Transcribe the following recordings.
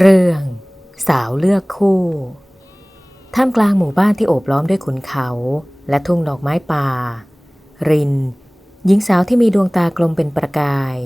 เรื่องสาวเลือกคู่ ท่ามกลางหมู่บ้านที่โอบล้อมด้วยขุนเขา และทุ่งดอกไม้ป่า ริน หญิงสาวที่มีดวงตากลมเป็นประกาย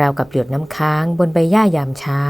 ราวกับหยดน้ำค้างบนใบหญ้ายามเช้า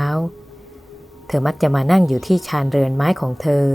เธอมักจะมานั่งอยู่ที่ชานเรือนไม้ของเธอ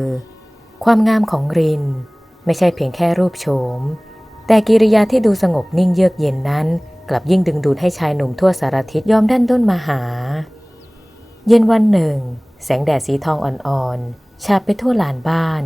ความงามของริน ไม่ใช่เพียงแค่รูปโฉม แต่กิริยาที่ดูสงบนิ่งเยือกเย็นนั้น กลับยิ่งดึงดูดให้ชายหนุ่มทั่วสารทิศยอมดันด้นมาหา เย็นวันหนึ่ง แสงแดดสีทองอ่อนๆฉาบไปทั่วลานบ้าน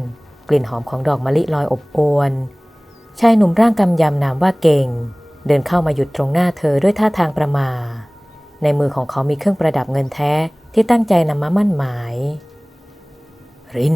กลิ่นหอมของดอกมะลิลอยอบอวนชายหนุ่มร่างกำยำนามว่าเก่ง เดินเข้ามาหยุดตรงหน้าเธอด้วยท่าทางประมา ในมือของเขามีเครื่องประดับเงินแท้ที่ตั้งใจนำมามั่นหมาย ริน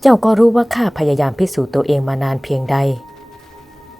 เจ้าก็รู้ว่าข้าพยายามพิสูจน์ตัวเองมานานเพียงใด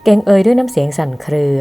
เก่งเอ่ยด้วยน้ำเสียงสั่นเครือ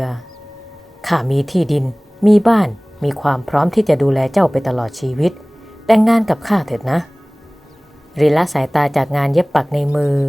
ข้ามีที่ดิน มีบ้าน มีความพร้อมที่จะดูแลเจ้าไปตลอดชีวิต แต่งงานกับข้าเถิดนะ ริละสายตาจากงานเย็บปักในมือ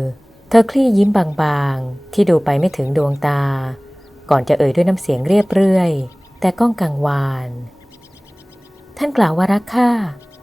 เธอคลี่ยิ้มบางๆ ที่ดูไปไม่ถึงดวงตา ก่อนจะเอ่ยด้วยน้ำเสียงเรียบเรื่อย แต่ก้องกังวาน ท่านกล่าวว่ารักข้า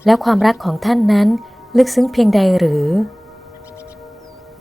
แล้วความรักของท่านนั้นลึกซึ้งเพียงใดหรือ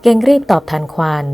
เก่งรีบตอบทันควัน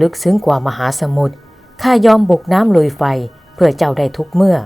ลึกซึ้งกว่ามหาสมุทรข้ายอมบุกน้ำลุยไฟเพื่อเจ้าได้ทุกเมื่อ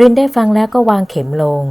รินได้ฟังแล้วก็วางเข็มลง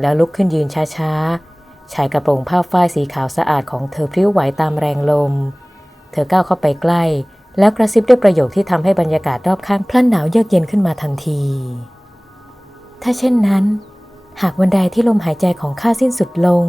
แล้วลุกขึ้นยืนช้าๆ ชายกระโปรงผ้าฝ้ายสีขาวสะอาดของเธอพริ้วไหวตามแรงลม เธอก้าวเข้าไปใกล้ แล้วกระซิบด้วยประโยคที่ทำให้บรรยากาศรอบข้างพลันหนาวเยือกเย็นขึ้นมาทันที ถ้าเช่นนั้น หากวันใดที่ลมหายใจของข้าสิ้นสุดลง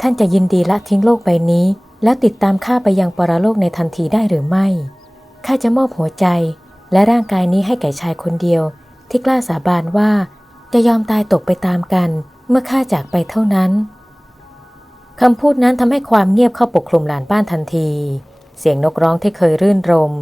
ท่านจะยินดีละทิ้งโลกใบนี้ แล้วติดตามข้าไปยังปรโลกในทันทีได้หรือไม่ ข้าจะมอบหัวใจและร่างกายนี้ให้แก่ชายคนเดียวที่กล้าสาบานว่า จะยอมตายตกไปตามกันเมื่อข้าจากไปเท่านั้นคำพูดนั้นทำให้ความเงียบเข้าปกคลุมลานบ้านทันที เสียงนกร้องที่เคยรื่นรม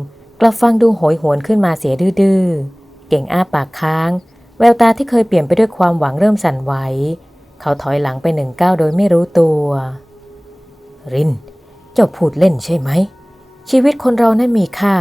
กลับฟังดูโหยหวนขึ้นมาเสียดื้อเก่งอ้าปากค้าง แววตาที่เคยเปลี่ยนไปด้วยความหวังเริ่มสั่นไหว เขาถอยหลังไปหนึ่งก้าวโดยไม่รู้ตัว ริน เจ้าพูดเล่นใช่ไหม ชีวิตคนเรานั้นมีค่า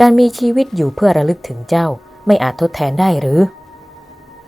การมีชีวิตอยู่เพื่อระลึกถึงเจ้าไม่อาจทดแทนได้หรือ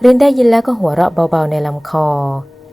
รินได้ยินแล้วก็หัวเราะเบาๆในลำคอ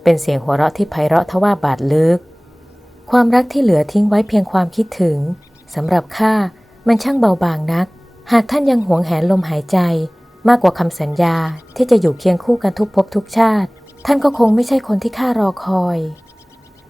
เป็นเสียงหัวเราะที่ไพเราะทว่าบาดลึก ความรักที่เหลือทิ้งไว้เพียงความคิดถึงสำหรับข้ามันช่างเบาบางนัก หากท่านยังหวงแหนลมหายใจ มากกว่าคำสัญญาที่จะอยู่เคียงคู่กันทุกภพทุกชาติ ท่านก็คงไม่ใช่คนที่ข้ารอคอย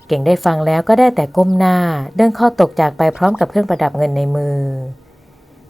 เก่งได้ฟังแล้วก็ได้แต่ก้มหน้า เดินข้อตกจากไปพร้อมกับเครื่องประดับเงินในมือ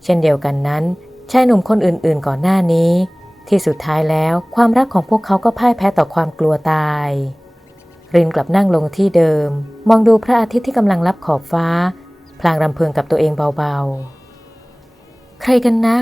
เช่นเดียวกันนั้นชายหนุ่มคนอื่นๆก่อนหน้านี้ ที่สุดท้ายแล้วความรักของพวกเขาก็พ่ายแพ้ต่อความกลัวตาย รินกลับนั่งลงที่เดิม มองดูพระอาทิตย์ที่กำลังลับขอบฟ้า พลางรำพึงกับตัวเองเบาๆ ใครกันนะ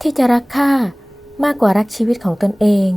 ที่จะรักข้ามากกว่ารักชีวิตของตนเอง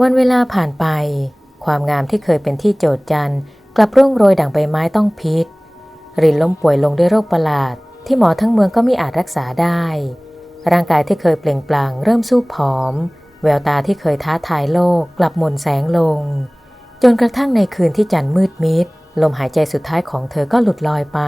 วันเวลาผ่านไป ความงามที่เคยเป็นที่โจดจันกลับร่วงโรยดั่งใบไม้ต้องพิษ รินล้มป่วยลงด้วยโรคประหลาด ที่หมอทั้งเมืองก็ไม่อาจรักษาได้ ร่างกายที่เคยเปล่งปลั่งเริ่มสู้ผอม แววตาที่เคยท้าทายโลกกลับหม่นแสงลง จนกระทั่งในคืนที่จันทร์มืดมิด ลมหายใจสุดท้ายของเธอก็หลุดลอยไป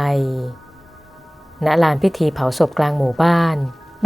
ณ ลานพิธีเผาศพกลางหมู่บ้าน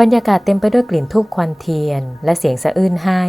บรรยากาศเต็มไปด้วยกลิ่นทูบควันเทียน และเสียงสะอื้นให้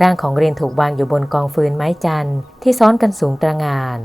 ร่างของเรียนถูกวางอยู่บนกองฟืนไม้จันทร์ที่ซ้อนกันสูงตระงาน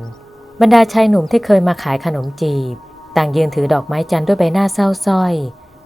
บรรดาชายหนุ่มที่เคยมาขายขนมจีบ ต่างยืนถือดอกไม้จันทร์ด้วยใบหน้าเศร้าส้อย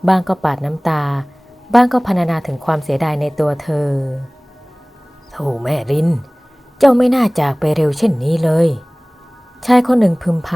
บ้างก็ปาดน้ำตา บ้างก็พรรณนาถึงความเสียดายในตัวเธอโธ่แม่ริน เจ้าไม่น่าจากไปเร็วเช่นนี้เลย ชายคนหนึ่งพึมพ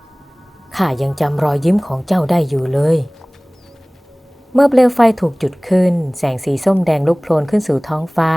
ำข้ายังจำรอยยิ้มของเจ้าได้อยู่เลย เมื่อเปลวไฟถูกจุดขึ้น แสงสีส้มแดงลุกโพลนขึ้นสู่ท้องฟ้า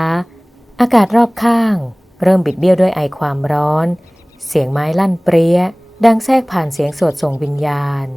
อากาศรอบข้าง เริ่มบิดเบี้ยวด้วยไอความร้อน เสียงไม้ลั่นเปรี้ยดังแทรกผ่านเสียงสวดส่งวิญญาณ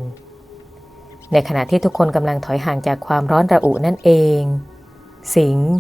ในขณะที่ทุกคนกำลังถอยห่างจากความร้อนระอุนั่นเอง สิงห์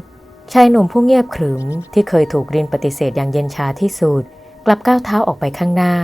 ชายหนุ่มผู้เงียบขรึมที่เคยถูกรินปฏิเสธอย่างเย็นชาที่สุด กลับก้าวเท้าออกไปข้างหน้า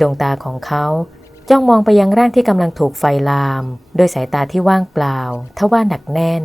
ดวงตาของเขาจ้องมองไปยังร่างที่กำลังถูกไฟลาม ด้วยสายตาที่ว่างเปล่าทว่าหนักแน่น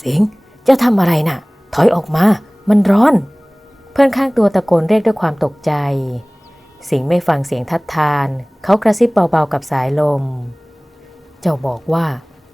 สิงจะทำอะไรน่ะ ถอยออกมา มันร้อน เพื่อนข้างตัวตะโกนเรียกด้วยความตกใจ สิงไม่ฟังเสียงทัดทาน เขากระซิบเบาๆกับสายลม เจ้าบอกว่า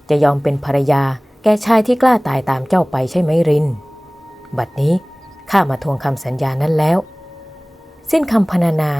จะยอมเป็นภรรยาแก่ชายที่กล้าตายตามเจ้าไปใช่ไหมริน บัดนี้ข้ามาทวงคำสัญญานั้นแล้ว สิ้นคำพรรณนา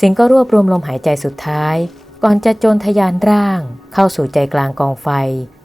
สิงก็รวบรวมลมหายใจสุดท้าย ก่อนจะโจรทะยานร่าง เข้าสู่ใจกลางกองไฟ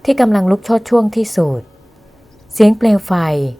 ที่กำลังลุกโชดช่วงที่สุด เสียงเปลวไฟ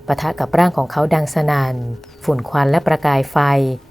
ปะทะกับร่างของเขาดังสนัน่นฝุ่นควันและประกายไฟ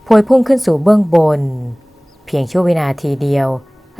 พวยพุ่งขึ้นสู่เบื้องบน เพียงชั่ววินาทีเดียว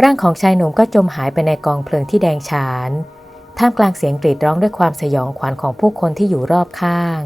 ร่างของชายหนุ่มก็จมหายไปในกองเพลิงที่แดงฉาน ท่ามกลางเสียงกรีดร้องด้วยความสยองขวัญของผู้คนที่อยู่รอบข้าง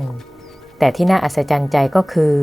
แต่ที่น่าอัศจรรย์ใจก็คือ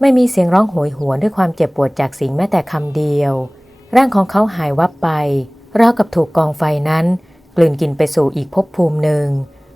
ไม่มีเสียงร้องโหยหวนด้วยความเจ็บปวดจากสิ่งแม้แต่คำเดียว ร่างของเขาหายวับไปราวกับถูกกองไฟนั้น กลืนกินไปสู่อีกภพภูมิหนึ่ง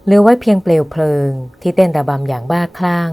เหลือไว้เพียงเปลวเพลิง ที่เต้นระบำอย่างบ้าคลั่ง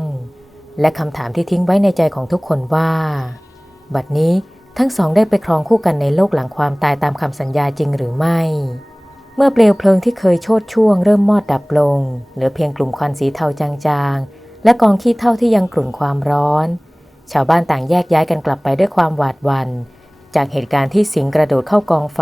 และคำถามที่ทิ้งไว้ในใจของทุกคนว่า บัดนี้ ทั้งสองได้ไปครองคู่กันในโลกหลังความตายตามคำสัญญาจริงหรือไม่ เมื่อเปลวเพลิงที่เคยโชดช่วง เริ่มมอดดับลง เหลือเพียงกลุ่มควันสีเทาจางๆ และกองขี้เท่าที่ยังกลุ่นความร้อน ชาวบ้านต่างแยกย้ายกันกลับไปด้วยความหวาดหวัน่นจากเหตุการณ์ที่สิงกระโดดเข้ากองไฟ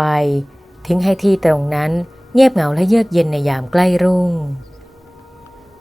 ทิ้งให้ที่ตรงนั้นเงียบเหงาและเยือกเย็นในยามใกล้รุ่ง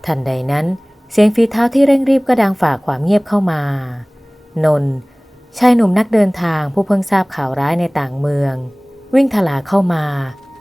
ทันใดนั้น เสียงฝีเท้าที่เร่งรีบก็ดังฝ่าความเงียบเข้ามา นน ชายหนุ่มนักเดินทางผู้เพิ่งทราบข่าวร้ายในต่างเมือง วิ่งถลาเข้ามา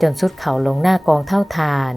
จนสุดเข่าลงหน้ากองเท่าทาน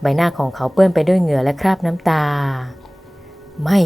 ใบหน้าของเขาเปื้อนไปด้วยเหงื่อและคราบน้ำตา ไม่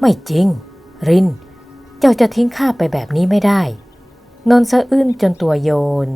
ไม่จริง ริน เจ้าจะทิ้งข้าไปแบบนี้ไม่ได้ นนสะอื้นจนตัวโยน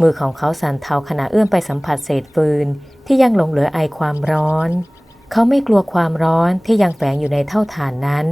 มือของเขาสั่นเทาขณะเอื้อมไปสัมผัสเศษฟืนที่ยังหลงเหลือไอความร้อน เขาไม่กลัวความร้อนที่ยังแฝงอยู่ในเท่าฐานนั้น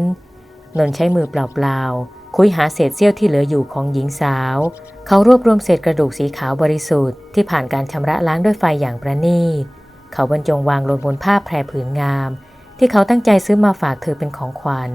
นนใช้มือเปล่าๆ คุยหาเศษเสี้ยวที่เหลืออยู่ของหญิงสาว เขารวบรวมเศษกระดูกสีขาวบริสุทธิ์ที่ผ่านการชำระล้างด้วยไฟอย่างประณีต เขาบรรจงวางลงบนผ้าแพรผืนงาม ที่เขาตั้งใจซื้อมาฝากเธอเป็นของขวัญ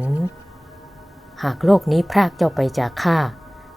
หากโลกนี้พรากเจ้าไปจากข้า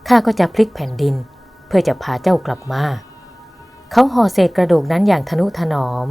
ข้าก็จะพลิกแผ่นดิน เพื่อจะพาเจ้ากลับมา เขาห่อเศษกระดูกนั้นอย่างทนุถนอม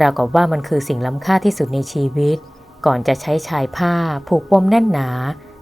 ราวกับว่ามันคือสิ่งล้ำค่าที่สุดในชีวิต ก่อนจะใช้ชายผ้าผูกปมแน่นหนา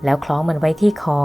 แล้วคล้องมันไว้ที่คอ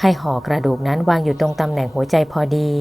ให้ห่อกระดูกนั้นวางอยู่ตรงตำแหน่งหัวใจพอดี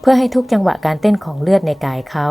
เพื่อให้ทุกจังหวะการเต้นของเลือดในกายเขา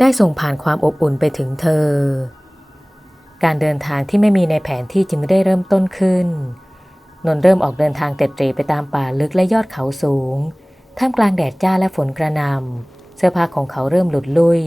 ได้ส่งผ่านความอบอุ่นไปถึงเธอ การเดินทางที่ไม่มีในแผนที่จึงได้เริ่มต้นขึ้น นนเริ่มออกเดินทางเต็ดเตรไปตามป่าลึกและยอดเขาสูง ท่ามกลางแดดจ้าและฝนกระนำเสื้อผ้าของเขาเริ่มหลุดลุย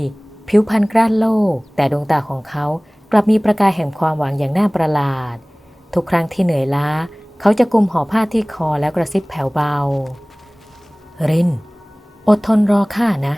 ผิวพรรณกร้านโลก แต่ดวงตาของเขากลับมีประกายแห่งความหวังอย่างน่าประหลาด ทุกครั้งที่เหนื่อยล้า เขาจะกุมห่อผ้าที่คอแล้วกระซิบแผ่วเบา ริน อดทนรอข้านะ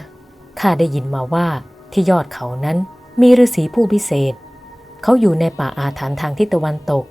ข้าได้ยินมาว่าที่ยอดเขานั้นมีฤาษีผู้พิเศษ เขาอยู่ในป่าอาถรรพ์ทางทิศตะวันตก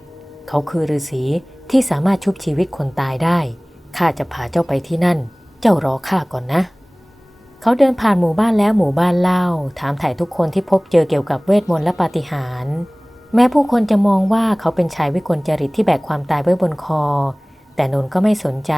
เขาคือฤาษีที่สามารถชุบชีวิตคนตายได้ ข้าจะพาเจ้าไปที่นั่น เจ้ารอข้าก่อนนะ เขาเดินผ่านหมู่บ้านแล้วหมู่บ้านเล่า ถามถ่ายทุกคนที่พบเจอเกี่ยวกับเวทมนต์และปาฏิหาริย์ แม้ผู้คนจะมองว่าเขาเป็นชายวิกลจริตที่แบกความตายไว้บนคอ แต่นนก็ไม่สนใจ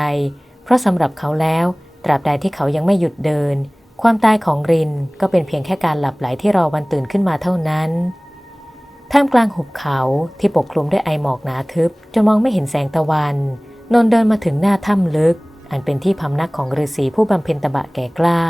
เพราะสำหรับเขาแล้ว ตราบใดที่เขายังไม่หยุดเดิน ความตายของรินก็เป็นเพียงแค่การหลับไหลที่รอวันตื่นขึ้นมาเท่านั้นท่ามกลางหุบเขาที่ปกคลุมด้วยไอหมอกหนาทึบจนมองไม่เห็นแสงตะวัน นนเดินมาถึงหน้าถ้ำลึก อันเป็นที่พำนักของฤาษีผู้บำเพ็ญตบะแก่กล้า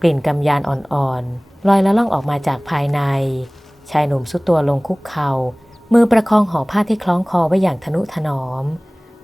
กลิ่นกำยานอ่อนๆลอยละล่องออกมาจากภายใน ชายหนุ่มสุดตัวลงคุกเขา่ามือประคองห่อผ้าที่คล้องคอไว้อย่างทนุถนอม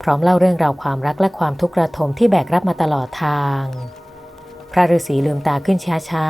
พร้อมเล่าเรื่องราวความรักและความทุกข์ระทมที่แบกรับมาตลอดทาง พระฤาษีลืมตาขึ้นช้า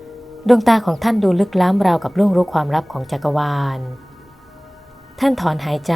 ๆ ดวงตาของท่านดูลึกล้ำราวกับล่วงรู้ความลับของจักรวาล ท่านถอนหายใจ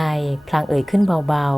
พลางเอ่ยขึ้นเบา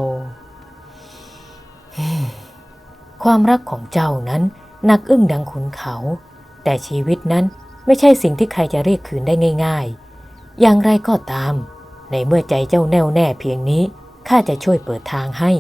ๆ ความรักของเจ้านั้นหนักอึ้งดังขุนเขา แต่ชีวิตนั้นไม่ใช่สิ่งที่ใครจะเรียกคืนได้ง่าย ๆ อย่างไรก็ตาม ในเมื่อใจเจ้าแน่วแน่เพียงนี้ข้าจะช่วยเปิดทางให้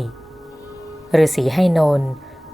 ฤาษีให้นน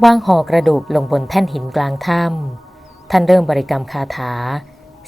วางห่อกระดูกลงบนแท่นหินกลางถ้ำท่านเริ่มบริกรรมคาถา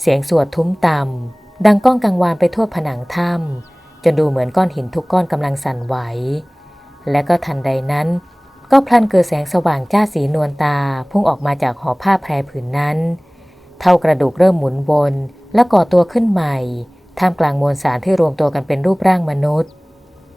เสียงสวดทุ้มต่ำดังก้องกังวานไปทั่วผนังถ้ำจนดูเหมือนก้อนหินทุกก้อนกำลังสั่นไหว และก็ทันใดนั้น ก็พลันเกิดแสงสว่างจ้าสีนวลตาพุ่งออกมาจากห่อผ้าแพรผืนนั้น เท่ากระดูกเริ่มหมุนวนและก่อตัวขึ้นใหม่ ท่ามกลางมวลสารที่รวมตัวกันเป็นรูปร่างมนุษย์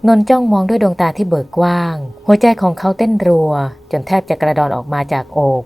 นนจ้องมองด้วยดวงตาที่เบิกกว้าง หัวใจของเขาเต้นรัว จนแทบจะกระดอนออกมาจากอก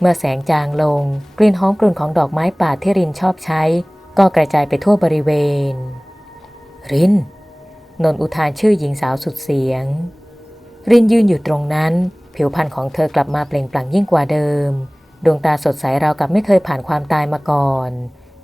เมื่อแสงจางลง กลิ่นหอมกลุ่นของดอกไม้ป่าที่รินชอบใช้ ก็กระจายไปทั่วบริเวณ ริน นนอุทานชื่อหญิงสาวสุดเสียง รินยืนอยู่ตรงนั้น ผิวพรรณของเธอกลับมาเปล่งปลั่งยิ่งกว่าเดิม ดวงตาสดใสราวกับไม่เคยผ่านความตายมาก่อน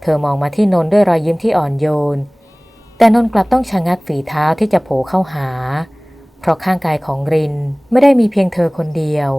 เธอมองมาที่นนด้วยรอยยิ้มที่อ่อนโยน แต่นนกลับต้องชะงักฝีเท้าที่จะโผล่เข้าหา เพราะข้างกายของรินไม่ได้มีเพียงเธอคนเดียว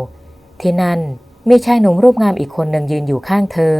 ที่นั่นมีชายหนุ่มรูปงามอีกคนหนึ่งยืนอยู่ข้างเธอ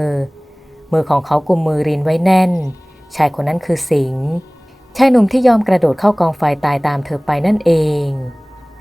มือของเขากุมมือรินไว้แน่น ชายคนนั้นคือสิงห์ชายหนุ่มที่ยอมกระโดดเข้ากองไฟตายตามเธอไปนั่นเอง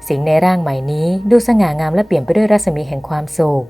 สิงห์ในร่างใหม่นี้ดูสง่างามและเปลี่ยนไปด้วยรัศมีแห่งความสุข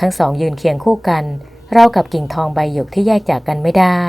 ทั้งสองยืนเคียงคู่กัน เรากับกิ่งทองใบหยกที่แยกจากกันไม่ได้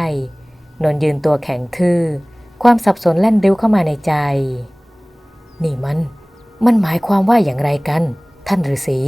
นนยืนตัวแข็งทื่อ ความสับสนแล่นริ้วเข้ามาในใจ นี่มัน มันหมายความว่าอย่างไรกัน ท่านฤาษี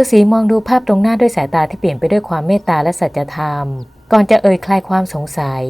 ฤาษีมองดูภาพตรงหน้าด้วยสายตาที่เปลี่ยนไปด้วยความเมตตาและสัจธรรม ก่อนจะเอ่ยคลายความสงสัย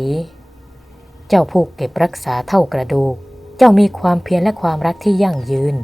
เจ้าผู้เก็บรักษาเท่ากระดูก เจ้ามีความเพียรและความรักที่ยั่งยืน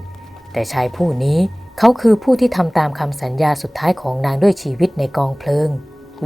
แต่ชายผู้นี้เขาคือผู้ที่ทำตามคำสัญญาสุดท้ายของนางด้วยชีวิตในกองเพลิง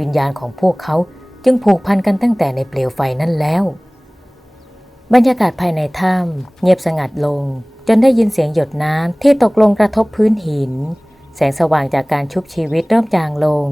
วิญญาณของพวกเขาจึงผูกพันกันตั้งแต่ในเปลวไฟนั่นแล้ว บรรยากาศภายในถ้ำเงียบสงัดลง จนได้ยินเสียงหยดน้ำที่ตกลงกระทบพื้นหิน แสงสว่างจากการชุบชีวิตเริ่มจางลง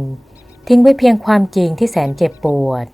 ทิ้งไว้เพียงความจริงที่แสนเจ็บปวด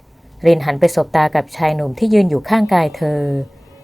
รินหันไปสบตากับชายหนุ่มที่ยืนอยู่ข้างกายเธอ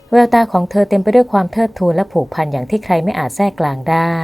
แววตาของเธอเต็มไปด้วยความเทิดทูนและผูกพันอย่างที่ใครไม่อาจแทรกกลางได้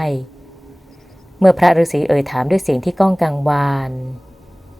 เมื่อพระฤาษีเอ่ยถามด้วยเสียงที่ก้องกังวาน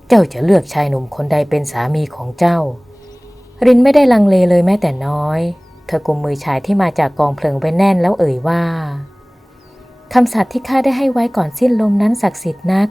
เจ้าจะเลือกชายหนุ่มคนใดเป็นสามีของเจ้า รินไม่ได้ลังเลเลยแม้แต่น้อย เธอกุมมือชายที่มาจากกองเพลิงไว้แน่นแล้วเอ่ยว่าคำสัตย์ที่ข้าได้ให้ไว้ก่อนสิ้นลมนั้นศักดิ์สิทธิ์นัก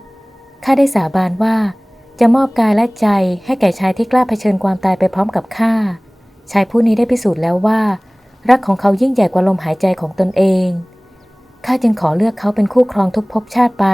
ข้าได้สาบานว่าจะมอบกายและใจให้แก่ชายที่กล้าเผชิญความตายไปพร้อมกับข้า ชายผู้นี้ได้พิสูจน์แล้วว่า รักของเขายิ่งใหญ่กว่าลมหายใจของตนเอง ข้าจึงขอเลือกเขาเป็นคู่ครองทุกภพชาติไป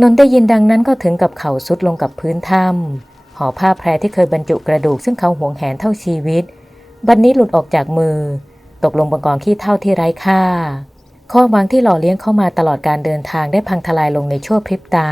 นนได้ยินดังนั้นก็ถึงกับเข่าสุดลงกับพื้นถ้ำห่อผ้าแพรที่เคยบรรจุกระดูกซึ่งเขาหวงแหนเท่าชีวิต บัดนนี้หลุดออกจากมือ ตกลงบนกองขี้เท่าที่ไร้ค่า ข้อวางที่หล่อเลี้ยงเข้ามาตลอดการเดินทางได้พังทลายลงในชั่วพริบตา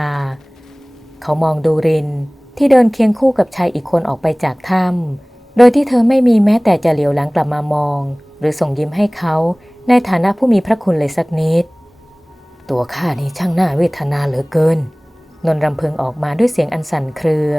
เขามองดูริน ที่เดินเคียงคู่กับชายอีกคนออกไปจากถ้ำโดยที่เธอไม่มีแม้แต่จะเหลียวหลังกลับมามอง หรือส่งยิ้มให้เขาในฐานะผู้มีพระคุณเลยสักนิด ตัวข้านี่ช่างน่าเวทนาเหลือเกิน นนรำพึงออกมาด้วยเสียงอันสั่นเครือ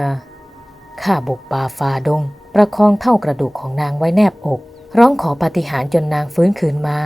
ข้าบุกป่าฟาดง ประคองเท่ากระดูกของนางไว้แนบอก ร้องขอปาฏิหาริย์จนนางฟื้นคืนมา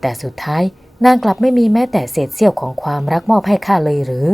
แต่สุดท้ายนางกลับไม่มีแม้แต่เศษเสี้ยวของความรักมอบให้ข้าเลยหรือ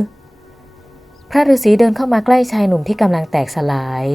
พระฤาษีเดินเข้ามาใกล้ชายหนุ่มที่กำลังแตกสลาย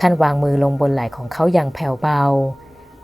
ท่านวางมือลงบนไหล่ของเขาอย่างแผ่วเบา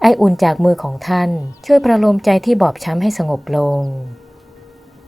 ไออุ่นจากมือของท่าน ช่วยประโลมใจที่บอบช้ำให้สงบลง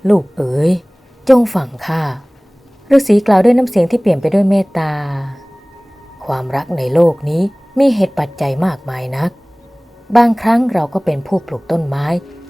ลูกเอ๋ย จงฟังข้าฤาษีกล่าวด้วยน้ำเสียงที่เปลี่ยนไปด้วยเมตตา ความรักในโลกนี้มีเหตุปัจจัยมากมายนัก บางครั้งเราก็เป็นผู้ปลูกต้นไม้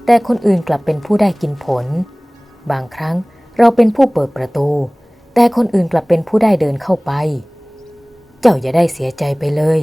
แต่คนอื่นกลับเป็นผู้ได้กินผล บางครั้งเราเป็นผู้เปิดประตู แต่คนอื่นกลับเป็นผู้ได้เดินเข้าไป เจ้าอย่าได้เสียใจไปเลย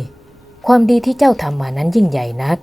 ความดีที่เจ้าทำมานั้นยิ่งใหญ่นัก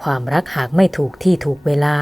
ความรักหากไม่ถูกที่ถูกเวลา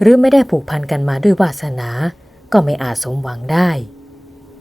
หรือไม่ได้ผูกพันกันมาด้วยวาสนา ก็ไม่อาจสมหวังได้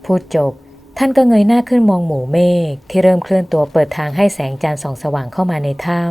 พูดจบ ท่านก็เงยหน้าขึ้นมองหมู่เมฆที่เริ่มเคลื่อนตัวเปิดทางให้แสงจันทร์ส่องสว่างเข้ามาในถ้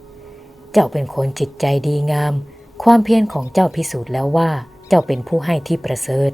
ำเจ้าเป็นคนจิตใจดีงาม ความเพียรของเจ้าพิสูจน์แล้วว่า เจ้าเป็นผู้ให้ที่ประเสริฐ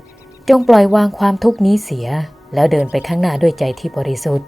จงปล่อยวางความทุกข์นี้เสีย แล้วเดินไปข้างหน้าด้วยใจที่บริสุทธิ์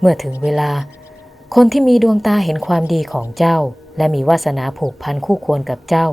เมื่อถึงเวลา คนที่มีดวงตาเห็นความดีของเจ้า และมีวาสนาผูกพันคู่ควรกับเจ้า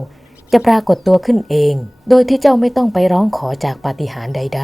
จะปรากฏตัวขึ้นเอง โดยที่เจ้าไม่ต้องไปร้องขอจากปาฏิหาริย์ใด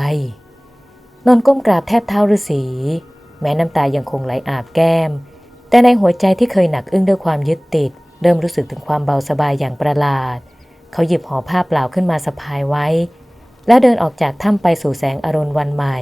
ๆ นนก้มกราบแทบเท้าฤาษีแม้น้ำตายังคงไหลอาบแก้ม แต่ในหัวใจที่เคยหนักอึ้งด้วยความยึดติด เริ่มรู้สึกถึงความเบาสบายอย่างประหลาด เขาหยิบห่อผ้าเปล่าขึ้นมาสะพายไว้ แล้วเดินออกจากถ้ำไปสู่แสงอรุณวันใหม่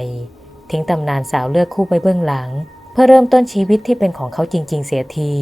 ทิ้งตำนานสาวเลือกคู่ไปเบื้องหลัง เพื่อเริ่มต้นชีวิตที่เป็นของเขาจริง ๆ เสียที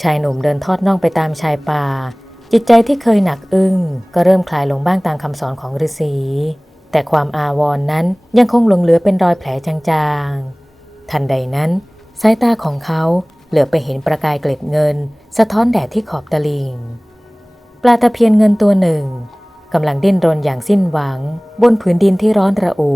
ชายหนุ่มเดินทอดน่องไปตามชายป่า จิตใจที่เคยหนักอึ้งก็เริ่มคลายลงบ้างตามคำสอนของฤาษีแต่ความอาวรณ์นั้นยังคงหลงเหลือเป็นรอยแผลจางๆ ทันใดนั้น สายตาของเขาเหลือไปเห็นประกายเกล็ดเงิน สะท้อนแดดที่ขอบตะลิง ปลาตะเพียนเงินตัวหนึ่งกำลังดิ้นรนอย่างสิ้นหวัง บนผืนดินที่ร้อนระอุ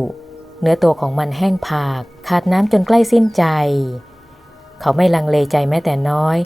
เนื้อตัวของมันแห้งผาก ขาดน้ำจนใกล้สิ้นใจ เขาไม่ลังเลใจแม้แต่น้อย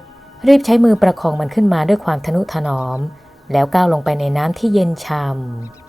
รีบใช้มือประคองมันขึ้นมาด้วยความทนุถนอม แล้วก้าวลงไปในน้ำที่เย็นช่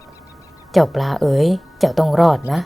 ำเจ้าปลาเอ๋ย เจ้าต้องรอดนะ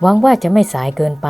หวังว่าจะไม่สายเกินไป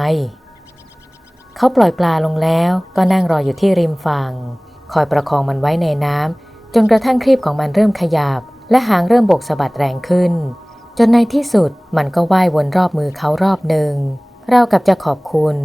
เขาปล่อยปลาลงแล้วก็นั่งรออยู่ที่ริมฝั่ง คอยประคองมันไว้ในน้ำจนกระทั่งครีบของมันเริ่มขยับ และหางเริ่มบกสะบัดแรงขึ้น จนในที่สุดมันก็ว่ายวนรอบมือเขารอบหนึ่งเรากับจะขอบคุณ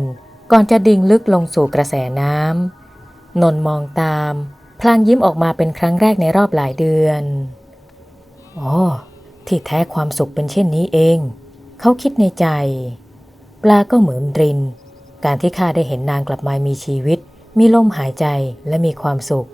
ก่อนจะดิ่งลึกลงสู่กระแสน้ำ นนมองตาม พลางยิ้มออกมาเป็นครั้งแรกในรอบหลายเดือน อ๋อ ที่แท้ความสุขเป็นเช่นนี้เอง เขาคิดในใจ ปลาก็เหมือนริน การที่ข้าได้เห็นนางกลับมามีชีวิต มีลมหายใจและมีความสุข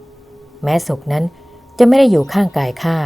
แม้สุขนั้นจะไม่ได้อยู่ข้างกายข้า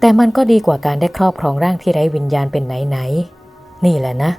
แต่มันก็ดีกว่าการได้ครอบครองร่างที่ไร้วิญญาณเป็นไหนๆนี่แหละนะ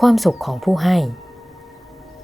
ความสุขของผู้ให้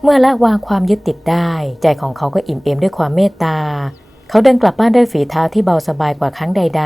เมื่อละวางความยึดติดได้ ใจของเขาก็อิ่มเอมด้วยความเมตตา เขาเดินกลับบ้านด้วยฝีเท้าที่เบาสบายกว่าครั้งใด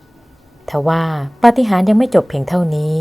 ๆ ทว่าปาฏิหาริย์ยังไม่จบเพียงเท่านี้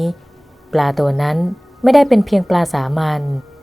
ปลาตัวนั้นไม่ได้เป็นเพียงปลาสามัญ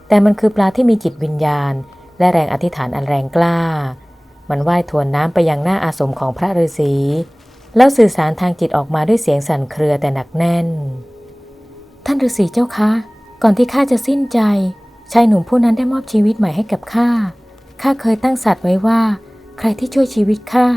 แต่มันคือปลาที่มีจิตวิญญาณ และแรงอธิษฐานอันแรงกล้า มันว่ายทวนน้ำไปยังหน้าอาสมของพระฤาษีแล้วสื่อสารทางจิตออกมาด้วยเสียงสั่นเครือแต่หนักแน่น ท่านฤาษีเจ้าคะ ก่อนที่ข้าจะสิ้นใจ ชายหนุ่มผู้นั้นได้มอบชีวิตใหม่ให้กับข้า ข้าเคยตั้งสัตว์ไว้ว่า ใครที่ช่วยชีวิตข้า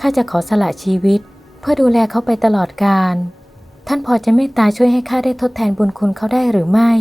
ข้าจะขอสละชีวิต เพื่อดูแลเขาไปตลอดกาล ท่านพอจะเมตตาช่วยให้ข้าได้ทดแทนบุญคุณเขาได้หรือไม่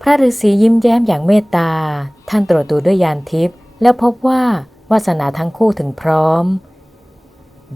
พระฤาษียิ้มแย้มอย่างเมตตา ท่านตรวจดูด้วยยานทิพย์แล้วพบว่าวาสนาทั้งคู่ถึงพร้อม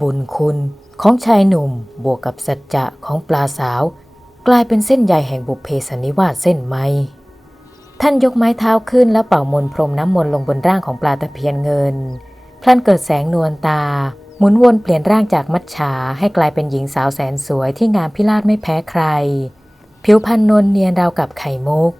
บุญคุณของชายหนุ่มบวกกับสัจจะของปลาสาว กลายเป็นเส้นใยแห่งบุพเพสนิวาสเส้นไหม ท่านยกไม้เท้าขึ้นแล้วเป่ามนพรมน้ำมนต์ลงบนร่างของปลาตะเพียนเงิน พลันเกิดแสงนวลตา หมุนวนเปลี่ยนร่างจากมัจฉาให้กลายเป็นหญิงสาวแสนสวยที่งามพิราศไม่แพ้ใคร ผิวพรรณนวลเนียนราวกับไข่มุก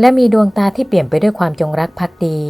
และมีดวงตาที่เปลี่ยนไปด้วยความจงรักภักดี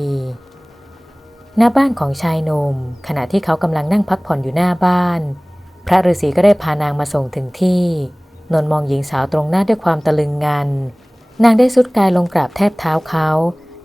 หน้าบ้านของชายหนุ่มขณะที่เขากำลังนั่งพักผ่อนอยู่หน้าบ้าน พระฤาษีก็ได้พานางมาส่งถึงที่ นนท์มองหญิงสาวตรงหน้าด้วยความตะลึงงัน นางได้สุดกายลงกราบแทบเท้าเขา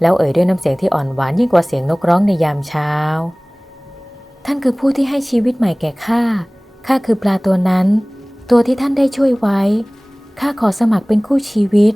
แล้วเอ่ยด้วยน้ำเสียงที่อ่อนหวานยิ่งกว่าเสียงนกร้องในยามเช้า ท่านคือผู้ที่ให้ชีวิตใหม่แก่ข้า ข้าคือปลาตัวนั้น ตัวที่ท่านได้ช่วยไว้ ข้าขอสมัครเป็นคู่ชีวิต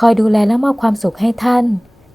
คอยดูแลและมอบความสุขให้ท่าน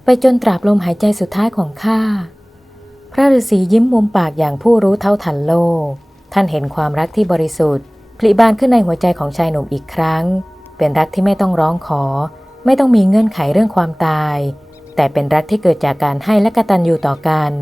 ไปจนตราบลมหายใจสุดท้ายของข้า พระฤาษียิ้มมุมปากอย่างผู้รู้เท่าทันโลก ท่านเห็นความรักที่บริสุทธิ์ผลิบานขึ้นในหัวใจของชายหนุ่มอีกครั้ง เป็นรักที่ไม่ต้องร้องขอ ไม่ต้องมีเงื่อนไขเรื่องความตาย แต่เป็นรักที่เกิดจากการให้และกตัญญูต่อกัน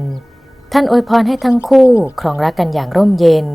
ท่านอวยพรให้ทั้งคู่ครองรักกันอย่างร่มเย็น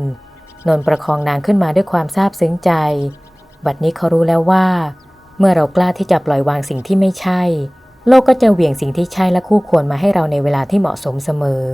นนท์ประคองนางขึ้นมาด้วยความซาบซึ้งใจ บัดนี้เขารู้แล้วว่า เมื่อเรากล้าที่จะปล่อยวางสิ่งที่ไม่ใช่ โลกก็จะเหวี่ยงสิ่งที่ใช่และคู่ควรมาให้เราในเวลาที่เหมาะสมเสมอ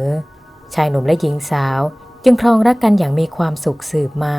ชายหนุ่มและหญิงสาว จึงครองรักกันอย่างมีความสุขสืบมา